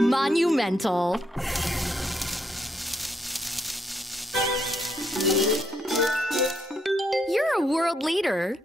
Monumental. You're a world leader.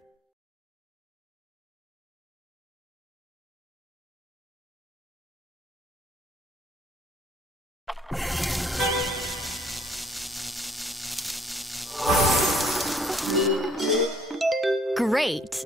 Great.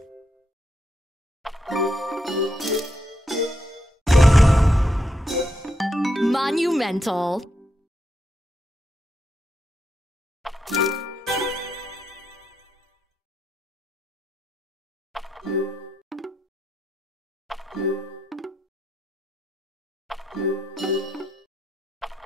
Monumental.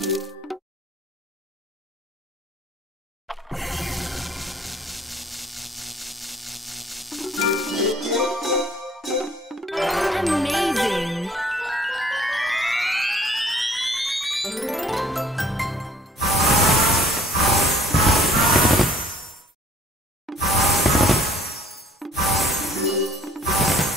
Amazing!